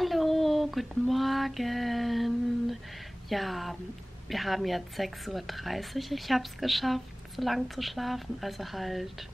Hallo, guten Morgen. Ja, wir haben jetzt 6.30 Uhr. Ich habe es geschafft, so lang zu schlafen. Also halt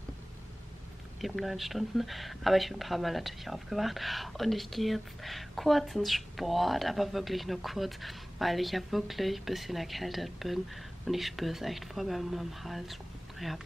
eben neun Stunden. Aber ich bin ein paar Mal natürlich aufgewacht. Und ich gehe jetzt kurz ins Sport, aber wirklich nur kurz, weil ich ja wirklich ein bisschen erkältet bin. Und ich spüre es echt voll bei meinem Hals. Ja,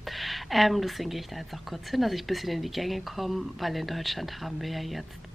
ähm, deswegen gehe ich da jetzt auch kurz hin, dass ich ein bisschen in die Gänge komme, weil in Deutschland haben wir ja jetzt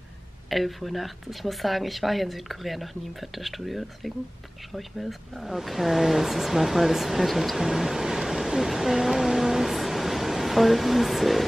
11 Uhr nachts. Ich muss sagen, ich war hier in Südkorea noch nie im Fitnessstudio, deswegen schaue ich mir das mal an. Okay, es ist mal voll das fette Teil. Krass. Voll riesig.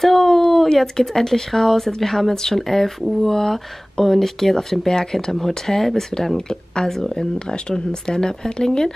So, jetzt geht's endlich raus. Jetzt, wir haben jetzt schon 11 Uhr und ich gehe jetzt auf den Berg hinterm Hotel, bis wir dann also in drei Stunden Stand-Up-Paddling gehen.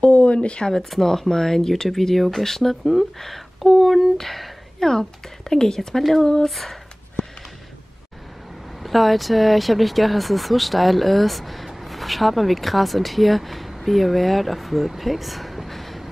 Und ich habe jetzt noch mein YouTube-Video geschnitten und ja, dann gehe ich jetzt mal los. Leute, ich habe nicht gedacht, dass es so steil ist. Schaut mal, wie krass. Und hier, be aware of wild pigs.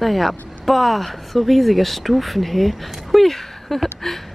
Naja, boah, so riesige Stufen, hey. Hui.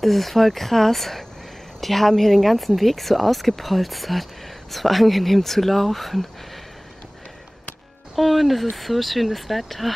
Das ist voll krass. Die haben hier den ganzen Weg so ausgepolstert. So angenehm zu laufen. Und es ist so schönes Wetter.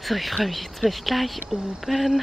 So, ich freue mich, jetzt bin ich gleich oben.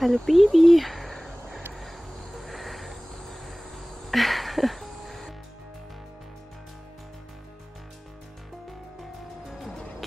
Hallo Baby.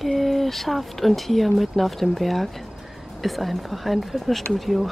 Geschafft. Und hier mitten auf dem Berg ist einfach ein Fitnessstudio.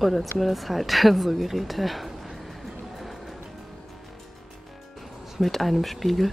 Oder zumindest halt so Geräte. Mit einem Spiegel.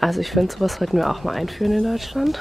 Also ich finde, sowas sollten wir auch mal einführen in Deutschland.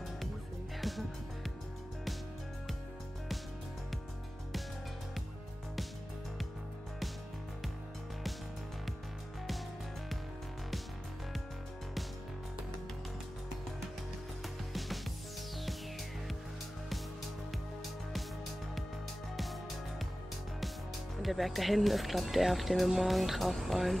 Und der Berg da hinten ist, glaube ich, der, auf den wir morgen drauf wollen.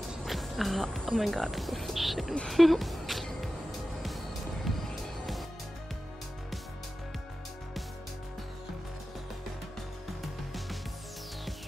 Ah, oh mein Gott, das ist so schön.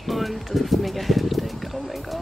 Und das ist mega heftig. Oh mein Gott.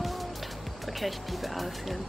Okay, ich liebe Asien.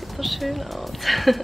Sieht so schön aus.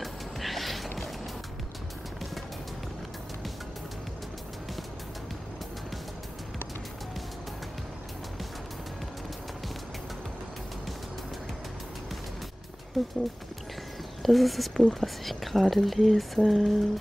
Das ist das Buch, was ich gerade lese.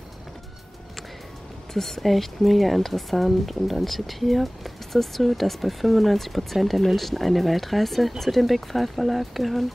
Das ist echt mega interessant. Und dann steht hier, wusstest du, dass bei 95% der Menschen eine Weltreise zu dem Big Five Verlag gehören?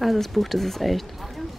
Also das Buch, das ist echt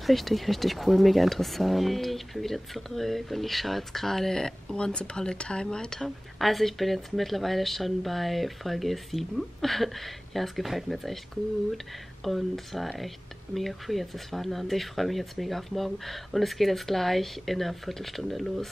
richtig, richtig cool, mega interessant. Hey, ich bin wieder zurück und ich schaue jetzt gerade Once Upon a Time weiter. Also ich bin jetzt mittlerweile schon bei Folge 7. ja, es gefällt mir jetzt echt gut und es war echt mega cool jetzt das Wandern. Ich freue mich jetzt mega auf morgen und es geht jetzt gleich in einer Viertelstunde los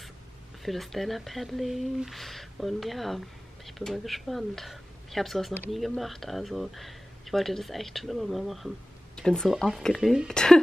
für das Stand-Up-Paddling und ja, ich bin mal gespannt. Ich habe sowas noch nie gemacht, also ich wollte das echt schon immer mal machen. Ich bin so aufgeregt.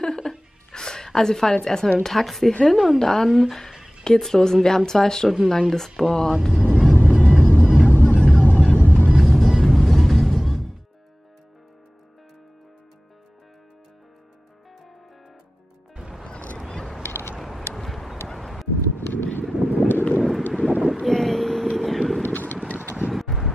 also wir fahren jetzt erstmal mit dem Taxi hin und dann geht's los und wir haben zwei Stunden lang das Board.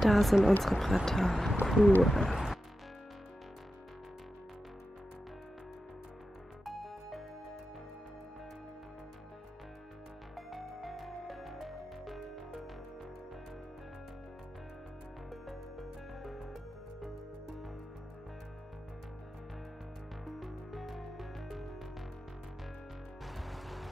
Da sind unsere Bretter. Cool.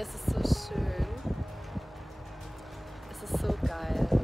Es ist so schön. Es ist so geil.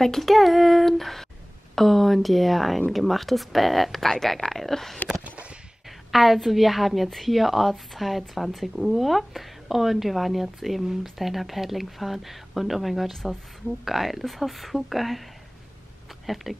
back again. Und ja, yeah, ein gemachtes Bett. Geil, geil, geil. Also wir haben jetzt hier Ortszeit 20 Uhr und wir waren jetzt eben Stand-Up-Paddling fahren und oh mein Gott, das war so geil, Das war so geil. Heftig.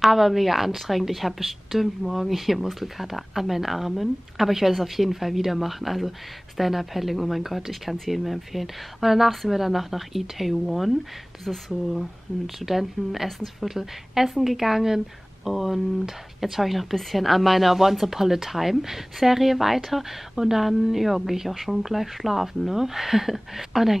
Aber mega anstrengend. Ich habe bestimmt morgen hier Muskelkater an meinen Armen. Aber ich werde es auf jeden Fall wieder machen. Also Stand-Up-Paddling, oh mein Gott, ich kann es jedem empfehlen. Und danach sind wir dann noch nach Itaewon. Das ist so ein Studenten-Essensviertel essen gegangen. Und jetzt schaue ich noch ein bisschen an meiner Once Upon a Time Serie weiter. Und dann, ja, gehe ich auch schon gleich schlafen, ne? und dann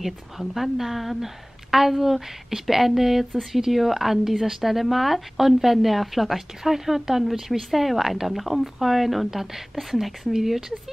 geht's morgen wandern. Also, ich beende jetzt das Video an dieser Stelle mal. Und wenn der Vlog euch gefallen hat, dann würde ich mich sehr über einen Daumen nach oben freuen. Und dann bis zum nächsten Video. Tschüssi!